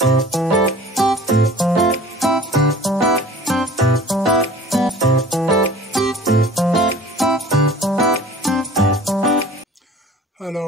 Hello,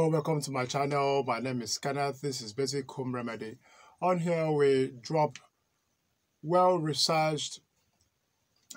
welcome to my channel. My name is Kenneth. This is Basic Home Remedy. On here, we drop well researched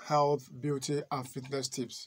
health, beauty, and fitness tips.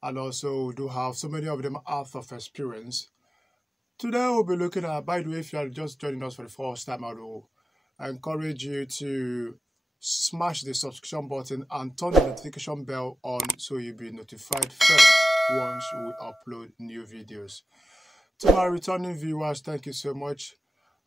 And also, we do have so many of them out of experience. Today, we'll be looking at, by the way, if you are just joining us for the first time, I will encourage you to smash the subscription button and turn the notification bell on so you'll be notified first once we upload new videos. To my returning viewers, thank you so much.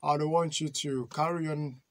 I don't want you to carry on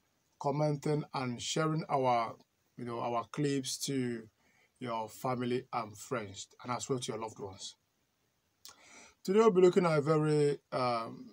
commenting and sharing our, you know, our clips to your family and friends, and as well to your loved ones. Today we'll be looking at a very um,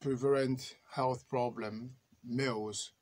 prevalent health problem, males.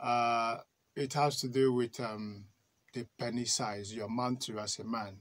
Uh, it has to do with um, the penis size, your mantle as a man.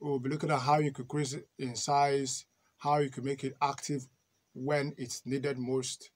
We'll be looking at how you could increase it in size, how you can make it active when it's needed most,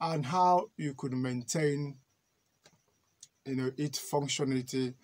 and how you could maintain you know its functionality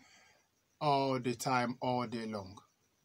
all the time, all day long.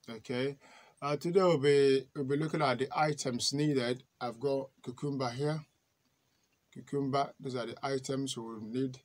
Okay. Uh, today we'll be we'll be looking at the items needed. I've got cucumber here. Cucumber, these are the items we'll need.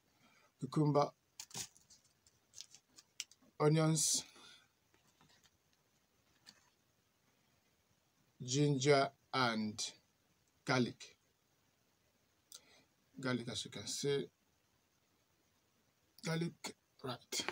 Cucumber, onions, ginger and garlic. Garlic as you can see. Garlic, right.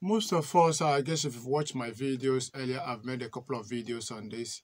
Most of us, I guess if you've watched my videos earlier, I've made a couple of videos on this.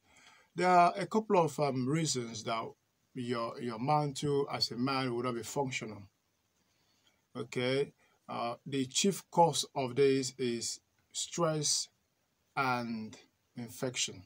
There are a couple of um, reasons that your your mantle as a man will not be functional. Okay, uh, the chief cause of this is stress and infection.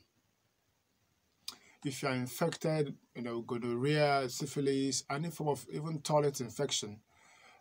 If you are infected, you know, gonorrhea, syphilis, any form of even toilet infection,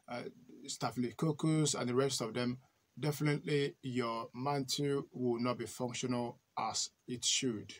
uh, staphylococcus, and the rest of them, definitely your mantle will not be functional as it should.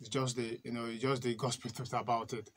It's just the, you know, it's just the gospel truth about it.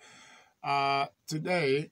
Uh, today,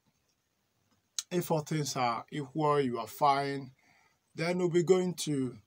if all things are equal, you are fine, then we'll be going to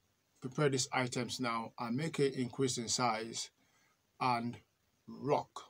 prepare these items now and make it increase in size and rock.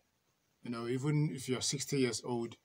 You know, even if you're 60 years old,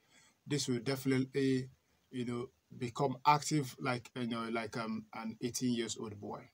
this will definitely, you know, become active like you know, like um an 18 years old boy.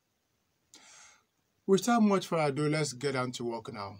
Without much further ado, let's get down to work now.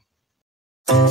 Okay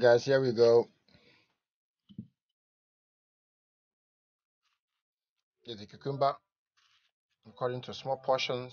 guys, here we go. Get the cucumber according to small portions.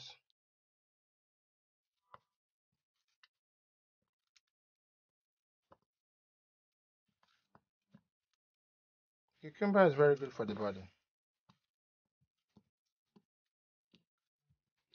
Cucumber is very good for the body.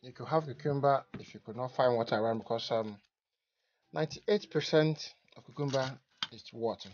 You could have cucumber if you could not find water around because um 98% of cucumber is water.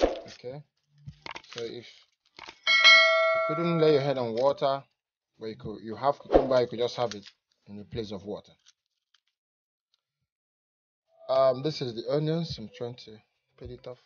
Okay, so if you couldn't lay your head on water, but you could you have cucumber, you could just have it in the place of water. Um, this is the onions. I'm trying to peel it off.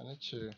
I need to,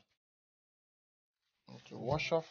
need to wash off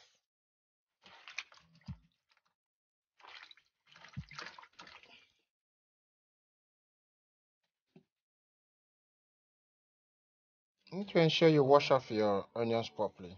need to ensure you wash off your onions properly.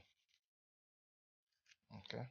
Okay.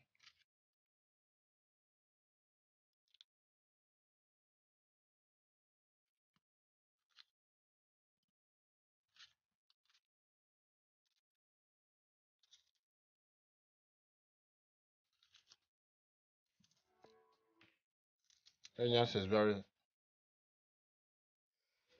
Onions is very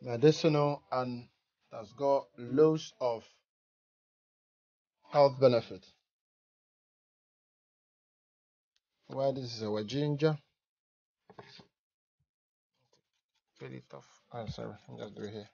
medicinal and has got loads of health benefits. Well, this is our ginger. Peel it off. Oh, sorry, I'm just do it here.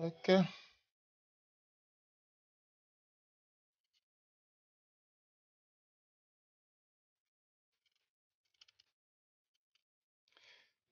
Okay.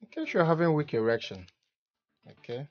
In case you're having weak erection, okay,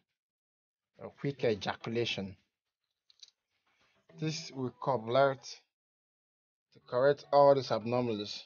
or quick ejaculation, this will complete to correct all these abnormalities,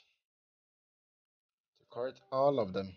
to correct all of them.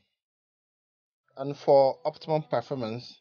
And for optimum performance,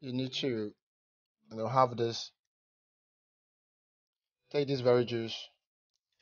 you need to you know have this take this very juice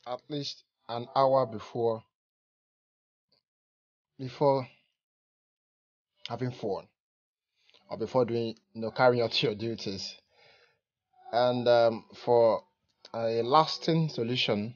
at least an hour before before having fun or before doing you know carrying out your duties. And um, for a lasting solution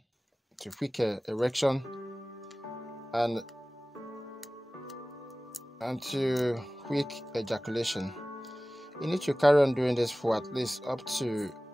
to quick erection and and to quick ejaculation you need to carry on doing this for at least up to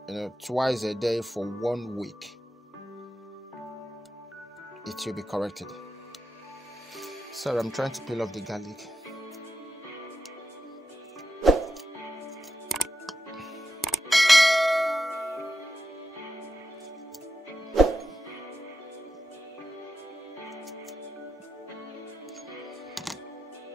you know twice a day for one week. It will be corrected. Sorry i'm trying to peel off the garlic.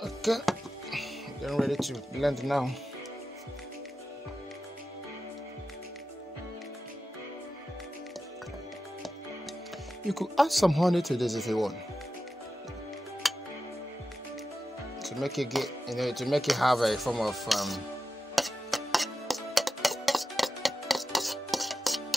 Okay. Getting ready to blend now You could add some honey to this if you want. To make it get, you know, to make it have a form of um,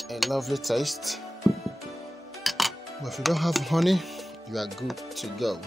a lovely taste. But if you don't have honey, you are good to go.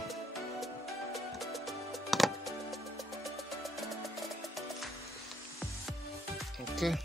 Okay.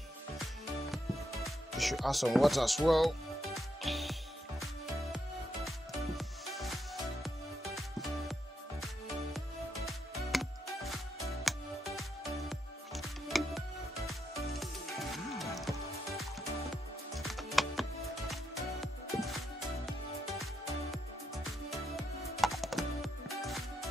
You should add some water as well.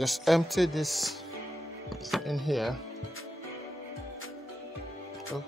Just empty this in here oh.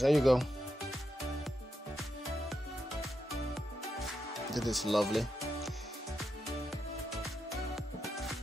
There you go. It is lovely.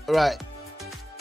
Right.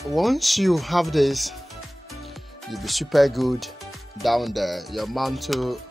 Once you have this, you'll be super good down there. Your mantle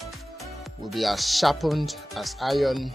will be as sharpened as iron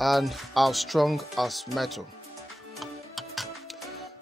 and as strong as metal.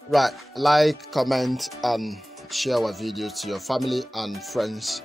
Right, like, comment, and share our video to your family and friends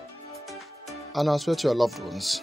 and as well to your loved ones.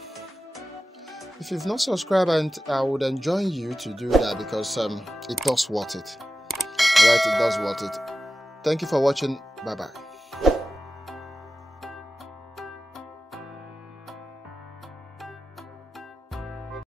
If you've not subscribed, and I would enjoy you to do that because um, it does worth it. Alright, it does worth it. Thank you for watching. Bye bye.